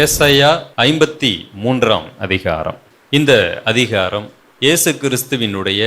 ஏசாயா ஐம்பத்தி மூன்றாம் அதிகாரம். இந்த அதிகாரம் இயேசு கிறிஸ்துவினுடைய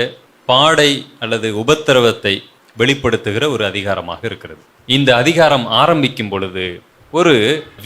பாடை அல்லது உபத்திரவத்தை வெளிப்படுத்துகிற ஒரு அதிகாரமாக இருக்கிறது. இந்த அதிகாரம் ஆரம்பிக்கும் பொழுது ஒரு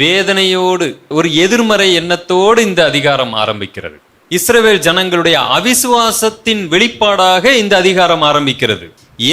வேதனையோடு ஒரு எதிர்மறை எண்ணத்தோடு இந்த அதிகாரம் ஆரம்பிக்கிறது. இஸ்ரவேல் ஜனங்களுடைய அவிசுவாசத்தின் வெளிப்பாடாக இந்த அதிகாரம் ஆரம்பிக்கிறது.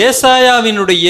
ஏசாயாவினுடைய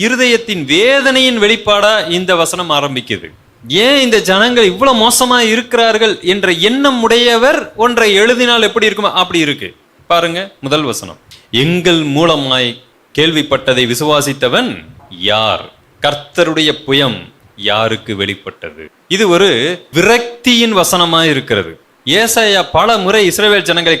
இருதயத்தின் வேதனையின் வெளிப்பாடா இந்த வசனம் ஆரம்பிக்குது. ஏன் இந்த ஜனங்கள் இவ்வளவு மோசமா இருக்கிறார்கள் என்ற எண்ணம் உடையவர் ஒன்றை எழுதினால் எப்படி இருக்குமா? அப்படி இருக்கு. பாருங்க முதல் வசனம். எங்கள் மூலமாய் கேள்விப்பட்டதை விசுவாசித்தவன் யார்? கர்த்தருடைய புயம் யாருக்கு வெளிப்பட்டது? இது ஒரு விரக்தியின் வசனமாய் இருக்கிறது. ஏசாயா பல முறை இஸ்ரவேல் ஜனங்களை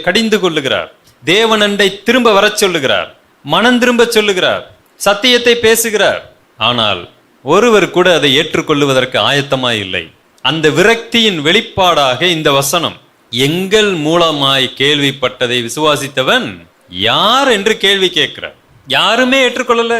கடிந்து கொள்ளுகிறார் தேவனண்டை திரும்ப வரச் சொல்லுகிறார். மனம் திரும்ப சொல்லுகிறார். சத்தியத்தை பேசுகிறார். ஆனால் ஒருவர் கூட அதை ஏற்றுக்கொள்ளுவதற்கு ஆயத்தமாய் இல்லை. அந்த விரக்தியின் வெளிப்பாடாக இந்த வசனம் எங்கள் மூலமாய் கேள்விப்பட்டதை விசுவாசித்தவன் யார் என்று கேள்வி கேட்கிறார். யாருமே ஏற்றுக்கொள்ளல.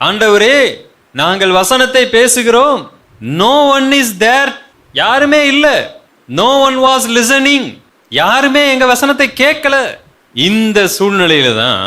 ஆண்டவரே நாங்கள் வசனத்தை பேசுகிறோம். நோ ஒன் இஸ் தேர் யாருமே இல்ல. நோ ஒன் வாஸ் லிசனிங் யாருமே எங்க வசனத்தை கேட்கல. இந்த சூழ்நிலையில தான்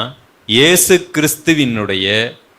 இயேசு கிறிஸ்துவினுடைய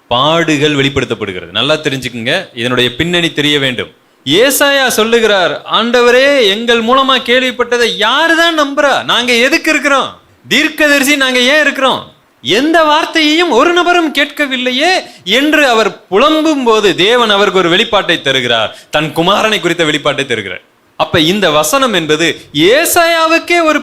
பாடுகள் வெளிப்படுத்தப்படுகிறது. நல்லா தெரிஞ்சுக்குங்க. இதனுடைய பின்னணி தெரிய வேண்டும். ஏசாயா சொல்லுகிறார் ஆண்டவரே எங்கள் மூலமா கேள்விப்பட்டதை யாரு தான் நம்புறா? நாங்க எதுக்கு இருக்கிறோம்? தீர்க்கதரிசி நாங்க ஏன் இருக்கிறோம்? எந்த வார்த்தையையும் ஒரு நபரும் கேட்கவில்லையே என்று அவர் புலம்பும் போது தேவன் அவருக்கு ஒரு வெளிப்பாட்டை தருகிறார். தன் குமாரனை குறித்த வெளிப்பாட்டை தருகிறார். அப்ப இந்த வசனம் என்பது ஏசாயாவுக்கே ஒரு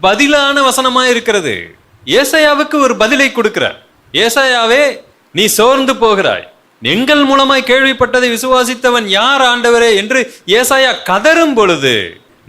பதிலான வசனமா இருக்கிறது. ஏசாயாவுக்கு ஒரு பதிலை கொடுக்கிறார். ஏசாயாவே நீ சோர்ந்து போகிறாய். எங்கள் மூலமாய் கேள்விப்பட்டதை விசுவாசித்தவன் யார் ஆண்டவரே என்று ஏசாயா கதறும் பொழுது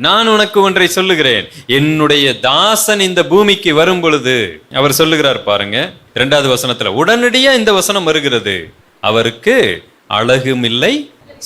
நான் உனக்கு ஒன்றை சொல்லுகிறேன். என்னுடைய தாசன் இந்த பூமிக்கு வரும் பொழுது அவர் சொல்லுகிறார் பாருங்க இரண்டாவது வசனத்துல உடனடியா இந்த வசனம் வருகிறது. அவருக்கு அழகும் இல்லை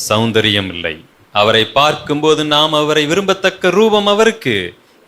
சௌந்தரியம் இல்லை. அவரை பார்க்கும்போது நாம் அவரை விரும்பத்தக்க ரூபம் அவருக்கு.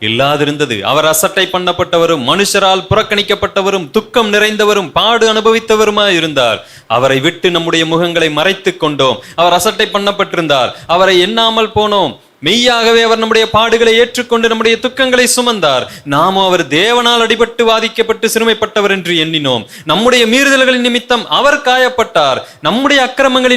இல்லாதிருந்தது. அவர் அசட்டை பண்ணப்பட்டவரும் மனுஷரால் புறக்கணிக்கப்பட்டவரும் துக்கம் நிறைந்தவரும் பாடு அனுபவித்தவருமாய் இருந்தார். அவரை விட்டு நம்முடைய முகங்களை மறைத்துக் கொண்டோம். அவர் அசட்டை பண்ணப்பட்டிருந்தார். அவரை எண்ணாமல் போனோம். மெய்யாகவே அவர் நம்முடைய பாடுகளை ஏற்றுக்கொண்டு நம்முடைய துக்கங்களை சுமந்தார். நாமோ அவர் தேவனால் அடிபட்டு வாதிக்கப்பட்டு சிறுமைப்பட்டவர் என்று எண்ணினோம். நம்முடைய மீறுதல்களின் நிமித்தம் அவர் காயப்பட்டார். நம்முடைய அக்கிரமங்களின்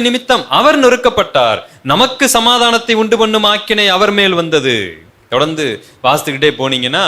நிமித்தம் அவர் நொறுக்கப்பட்டார். நமக்கு சமாதானத்தை உண்டு பண்ணும் ஆக்கினை அவர் மேல் வந்தது. தொடர்ந்து வாசித்துக்கிட்டே போனீங்கன்னா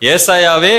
ஏசாயாவே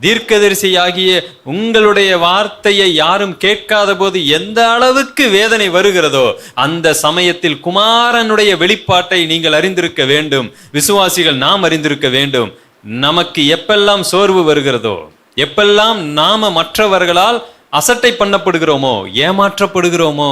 தீர்க்கதரிசியாகிய உங்களுடைய வார்த்தையை யாரும் கேட்காத போது எந்த அளவுக்கு வேதனை வருகிறதோ அந்த சமயத்தில் குமாரனுடைய வெளிப்பாட்டை நீங்கள் அறிந்திருக்க வேண்டும் விசுவாசிகள் நாம் அறிந்திருக்க வேண்டும். நமக்கு எப்பெல்லாம் சோர்வு வருகிறதோ எப்பெல்லாம் நாம மற்றவர்களால் அசட்டை பண்ணப்படுகிறோமோ ஏமாற்றப்படுகிறோமோ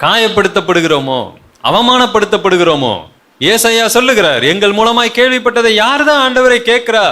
காயப்படுத்தப்படுகிறோமோ அவமானப்படுத்தப்படுகிறோமோ ஏசையா சொல்லுகிறார் எங்கள் மூலமாய் கேள்விப்பட்டதை யார்தான் ஆண்டவரை கேட்கிறா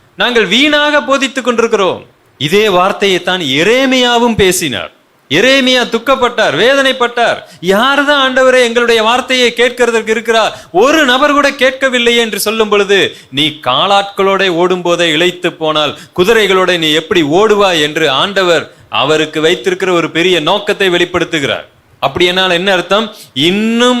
நாங்கள் வீணாக போதித்துக் கொண்டிருக்கிறோம். இதே வார்த்தையை தான் எரேமியாவும் பேசினார். எரேமியா துக்கப்பட்டார் வேதனைப்பட்டார். யார்தான் ஆண்டவரே எங்களுடைய வார்த்தையை கேட்கிறதற்கு இருக்கிறார்? ஒரு நபர் கூட கேட்கவில்லையே என்று சொல்லும் பொழுது நீ காலாட்களோட ஓடும் போதே இழைத்து போனால் குதிரைகளோட நீ எப்படி ஓடுவாய்? என்று ஆண்டவர் அவருக்கு வைத்திருக்கிற ஒரு பெரிய நோக்கத்தை வெளிப்படுத்துகிறார். அப்படி என்னால் என்ன அர்த்தம்? இன்னும்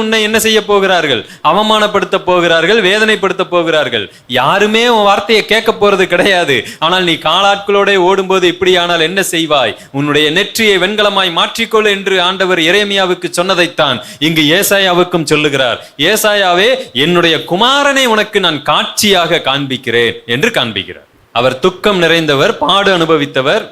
உன்னை என்ன செய்ய போகிறார்கள்? அவமானப்படுத்த போகிறார்கள் வேதனைப்படுத்த போகிறார்கள். யாருமே உன் வார்த்தையை கேட்க போறது கிடையாது. ஆனால் நீ காலாட்களோட ஓடும்போது இப்படியானால் என்ன செய்வாய்? உன்னுடைய நெற்றியை வெண்கலமாய் மாற்றிக்கொள் என்று ஆண்டவர் இறைமையாவுக்கு சொன்னதைத்தான் இங்கு ஏசாயாவுக்கும் சொல்லுகிறார். ஏசாயாவே என்னுடைய குமாரனை உனக்கு நான் காட்சியாக காண்பிக்கிறேன் என்று காண்பிக்கிறார். அவர் துக்கம் நிறைந்தவர் பாடு அனுபவித்தவர்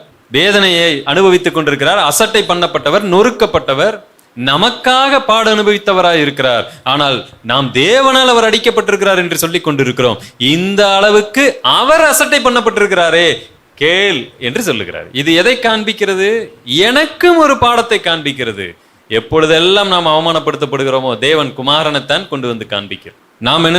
வேதனையை அனுபவித்துக் கொண்டிருக்கிறார் அசட்டை பண்ணப்பட்டவர் நொறுக்கப்பட்டவர் நமக்காக பாட அனுபவித்தவராய் இருக்கிறார். ஆனால் நாம் தேவனால் அவர் அடிக்கப்பட்டிருக்கிறார் என்று சொல்லிக் கொண்டிருக்கிறோம். இந்த அளவுக்கு அவர் அசட்டை பண்ணப்பட்டிருக்கிறாரே கேள் என்று சொல்லுகிறார். இது எதை காண்பிக்கிறது? எனக்கும் ஒரு பாடத்தை காண்பிக்கிறது. எப்பொழுதெல்லாம் நாம் அவமானப்படுத்தப்படுகிறோமோ தேவன் குமாரனைத்தான் கொண்டு வந்து காண்பிக்கிறார். நாம் என்ன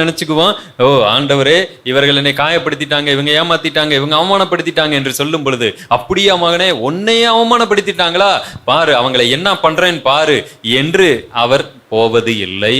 நினைச்சுக்குவோம்? ஓ ஆண்டவரே இவர்கள் என்னை காயப்படுத்திட்டாங்க இவங்க ஏமாத்திட்டாங்க இவங்க அவமானப்படுத்திட்டாங்க என்று சொல்லும் பொழுது அப்படியா மகனே உன்னையே அவமானப்படுத்திட்டாங்களா? பாரு அவங்களை என்ன பண்றேன் பாரு என்று அவர் போவது இல்லை.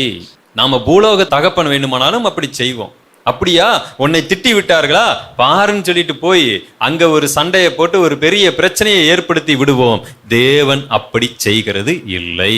நாம பூலோக தகப்பன் வேண்டுமானாலும் அப்படி செய்வோம். அப்படியா? உன்னை திட்டி விட்டார்களா? பாருன்னு சொல்லிட்டு போய் அங்க ஒரு சண்டையை போட்டு ஒரு பெரிய பிரச்சனையை ஏற்படுத்தி விடுவோம். தேவன் அப்படி செய்கிறது இல்லை.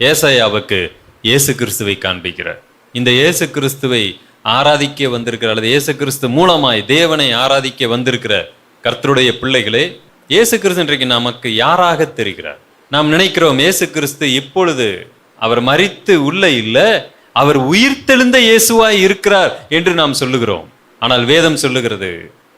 ஏசாயாவுக்கு இயேசு கிறிஸ்துவை காண்பிக்கிறார். இந்த இயேசு கிறிஸ்துவை ஆராதிக்க வந்திருக்கிற அல்லது இயேசு கிறிஸ்து மூலமாய் தேவனை ஆராதிக்க வந்திருக்கிற கர்த்தருடைய பிள்ளைகளே இயேசு கிறிஸ்து இன்றைக்கு நமக்கு யாராக தெரிகிறார்? நாம் நினைக்கிறோம் இயேசு கிறிஸ்து இப்பொழுது அவர் மறித்து உள்ள இல்லை அவர் உயிர்த்தெழுந்த இயேசுவாய் இருக்கிறார் என்று நாம் சொல்லுகிறோம். ஆனால் வேதம் சொல்லுகிறது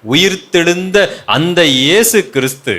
உயிர்த்தெழுந்த அந்த இயேசு கிறிஸ்து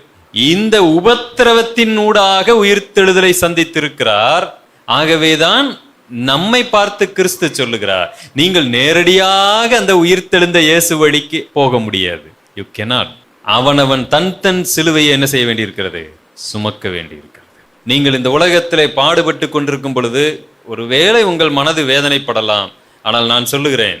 இந்த உபத்திரவத்தின் ஊடாக உயிர்த்தெழுதலை சந்தித்திருக்கிறார். ஆகவேதான் நம்மை பார்த்து கிறிஸ்து சொல்லுகிறார். நீங்கள் நேரடியாக அந்த உயிர்த்தெழுந்த இயேசு வழிக்கு போக முடியாது. யூ கெனாட் அவனவன் தன் தன் சிலுவையை என்ன செய்ய வேண்டியிருக்கிறது? சுமக்க வேண்டியிருக்கிறது. நீங்கள் இந்த உலகத்திலே பாடுபட்டு கொண்டிருக்கும் பொழுது ஒருவேளை உங்கள் மனது வேதனைப்படலாம். ஆனால் நான் சொல்லுகிறேன்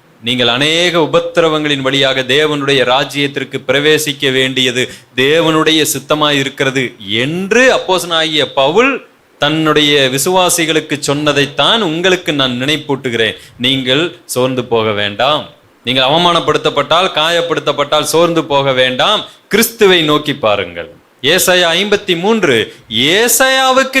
நீங்கள் அநேக உபத்திரவங்களின் வழியாக தேவனுடைய ராஜ்யத்திற்கு பிரவேசிக்க வேண்டியது தேவனுடைய சித்தமாய் இருக்கிறது என்று அப்போசனாகிய பவுல் தன்னுடைய விசுவாசிகளுக்கு சொன்னதைத்தான் உங்களுக்கு நான் நினைப்பூட்டுகிறேன். நீங்கள் சோர்ந்து போக வேண்டாம். நீங்கள் அவமானப்படுத்தப்பட்டால் காயப்படுத்தப்பட்டால் சோர்ந்து போக வேண்டாம். கிறிஸ்துவை நோக்கி பாருங்கள். ஏசாயா ஐம்பத்தி மூன்று ஏசாயாவுக்கு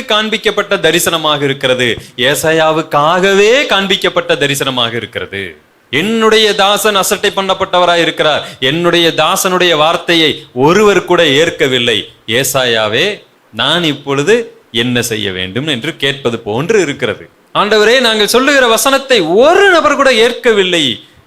காண்பிக்கப்பட்ட தரிசனமாக இருக்கிறது. ஏசாயாவுக்காகவே காண்பிக்கப்பட்ட தரிசனமாக இருக்கிறது. என்னுடைய தாசன் அசட்டை பண்ணப்பட்டவராய் இருக்கிறார். என்னுடைய தாசனுடைய வார்த்தையை ஒருவர் கூட ஏற்கவில்லை. ஏசாயாவே நான் இப்பொழுது என்ன செய்ய வேண்டும் என்று கேட்பது போன்று இருக்கிறது. ஆண்டவரே நாங்கள் சொல்லுகிற வசனத்தை ஒரு நபர் கூட ஏற்கவில்லை.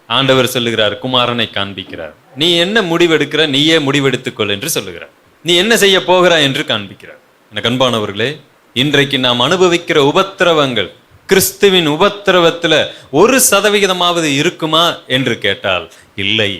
ஆண்டவர் சொல்லுகிறார் குமாரனை காண்பிக்கிறார். நீ என்ன முடிவெடுக்கிற நீயே முடிவெடுத்துக்கொள் என்று சொல்லுகிறார். நீ என்ன செய்ய போகிறாய் என்று காண்பிக்கிறார். எனக்கு அன்பானவர்களே இன்றைக்கு நாம் அனுபவிக்கிற உபத்திரவங்கள் கிறிஸ்துவின் உபத்திரவத்தில் ஒரு சதவிகிதமாவது இருக்குமா என்று கேட்டால் இல்லை.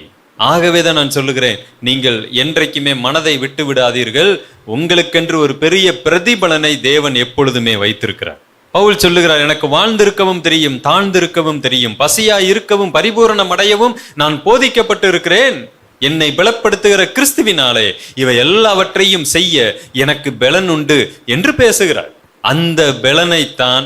ஆகவே தான் நான் சொல்லுகிறேன் நீங்கள் என்றைக்குமே மனதை விட்டு விடாதீர்கள். உங்களுக்கென்று ஒரு பெரிய பிரதிபலனை தேவன் எப்பொழுதுமே வைத்திருக்கிறார். பவுல் சொல்லுகிறார் எனக்கு வாழ்ந்திருக்கவும் தெரியும் தாழ்ந்திருக்கவும் தெரியும் பசியாய் இருக்கவும் பரிபூரணம் அடையவும் நான் போதிக்கப்பட்டு இருக்கிறேன் என்னை பலப்படுத்துகிற கிறிஸ்துவினாலே இவை எல்லாவற்றையும் செய்ய எனக்கு பலன் உண்டு என்று பேசுகிறார். அந்த பலனைத்தான்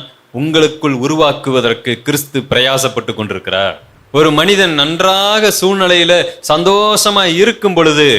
உங்களுக்குள் உருவாக்குவதற்கு கிறிஸ்து பிரயாசப்பட்டு கொண்டிருக்கிறார். ஒரு மனிதன் நன்றாக சூழ்நிலையில சந்தோஷமா இருக்கும் பொழுது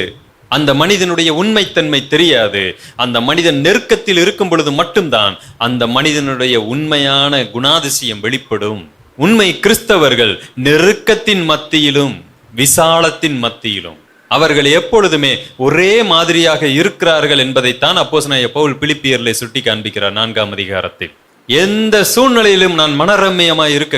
அந்த மனிதனுடைய உண்மைத்தன்மை தெரியாது. அந்த மனிதன் நெருக்கத்தில் இருக்கும் பொழுது மட்டும்தான் அந்த மனிதனுடைய உண்மையான குணாதிசயம் வெளிப்படும். உண்மை கிறிஸ்தவர்கள் நெருக்கத்தின் மத்தியிலும் விசாலத்தின் மத்தியிலும். அவர்கள் எப்பொழுதுமே ஒரே மாதிரியாக இருக்கிறார்கள் என்பதைத்தான் அப்போஸ்தலனாகிய பவுல் பிலிப்பியர்ல சுட்டி காண்பிக்கிறார் நான்காம் அதிகாரத்தில். எந்த சூழ்நிலையிலும் நான் மனரம்மியமாய் இருக்க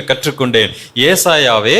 கற்றுக்கொண்டேன். ஏசாயாவே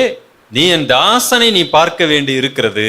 நீ என் தாசனை நீ பார்க்க வேண்டி இருக்கிறது.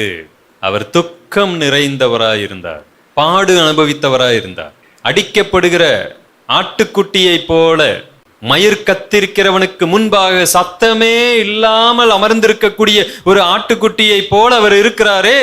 அவர் துக்கம் நிறைந்தவராய் இருந்தார் பாடு அனுபவித்தவராய் இருந்தார் அடிக்கப்படுகிற ஆட்டுக்குட்டியை போல மயிர் கத்திருக்கிறவனுக்கு முன்பாக சத்தமே இல்லாமல் அமர்ந்திருக்கக்கூடிய ஒரு ஆட்டுக்குட்டியை போல அவர் இருக்கிறாரே.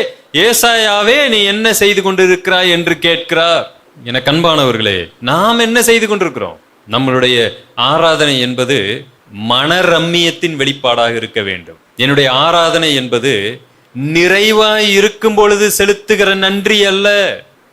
ஏசாயாவே நீ என்ன செய்து கொண்டிருக்கிறாய் என்று கேட்கிறார். என கண்பானவர்களே நாம் என்ன செய்து கொண்டிருக்கிறோம்? நம்மளுடைய ஆராதனை என்பது மனரம்மியத்தின் வெளிப்பாடாக இருக்க வேண்டும். என்னுடைய ஆராதனை என்பது நிறைவாய் இருக்கும் பொழுது செலுத்துகிற நன்றி அல்ல.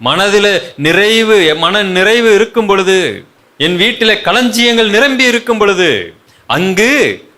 மனதில் நிறைவு மன நிறைவு இருக்கும் பொழுது என் வீட்டில் களஞ்சியங்கள் நிரம்பி இருக்கும் பொழுது அங்கு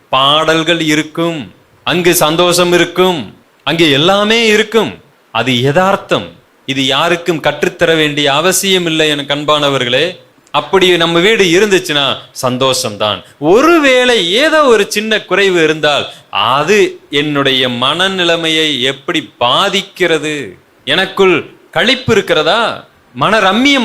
பாடல்கள் இருக்கும் அங்கு சந்தோஷம் இருக்கும் அங்கு எல்லாமே இருக்கும். அது யதார்த்தம். இது யாருக்கும் கற்றுத்தர வேண்டிய அவசியம் இல்லை என கண்பானவர்களே. அப்படி நம்ம வீடு இருந்துச்சுன்னா சந்தோஷம்தான். ஒருவேளை ஏதோ ஒரு சின்ன குறைவு இருந்தால் அது என்னுடைய மனநிலைமையை எப்படி பாதிக்கிறது? எனக்குள் களிப்பு இருக்கிறதா? மன ரம்மியம்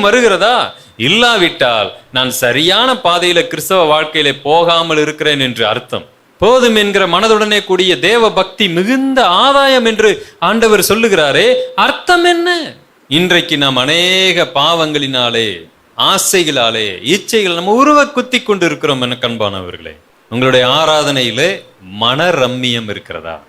வருகிறதா? இல்லாவிட்டால் நான் சரியான பாதையில கிறிஸ்தவ வாழ்க்கையில போகாமல் இருக்கிறேன் என்று அர்த்தம். போதும் என்கிற மனதுடனே கூடிய தேவ பக்தி மிகுந்த ஆதாயம் என்று ஆண்டவர் சொல்லுகிறாரே அர்த்தம் என்ன? இன்றைக்கு நாம் அநேக பாவங்களினாலே ஆசைகளாலே இச்சைகள் நம்ம உருவ குத்தி கொண்டு இருக்கிறோம் என கண்பானவர்களே. உங்களுடைய ஆராதனையிலே மன ரம்மியம் இருக்கிறதா?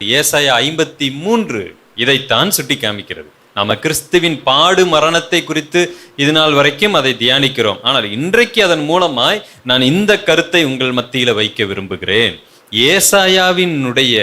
ஏசாய ஐம்பத்தி மூன்று இதைத்தான் சுட்டி காமிக்கிறது நாம கிறிஸ்துவின் பாடு மரணத்தை குறித்து இது நாள் வரைக்கும் அதை தியானிக்கிறோம். ஆனால் இன்றைக்கு அதன் மூலமாய் நான் இந்த கருத்தை உங்கள் மத்தியில வைக்க விரும்புகிறேன். ஏசாயாவினுடைய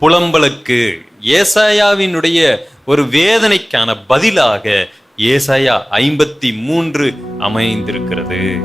புலம்பலுக்கு ஏசாயாவினுடைய ஒரு வேதனைக்கான பதிலாக ஏசாயா ஐம்பத்தி மூன்று அமைந்திருக்கிறது.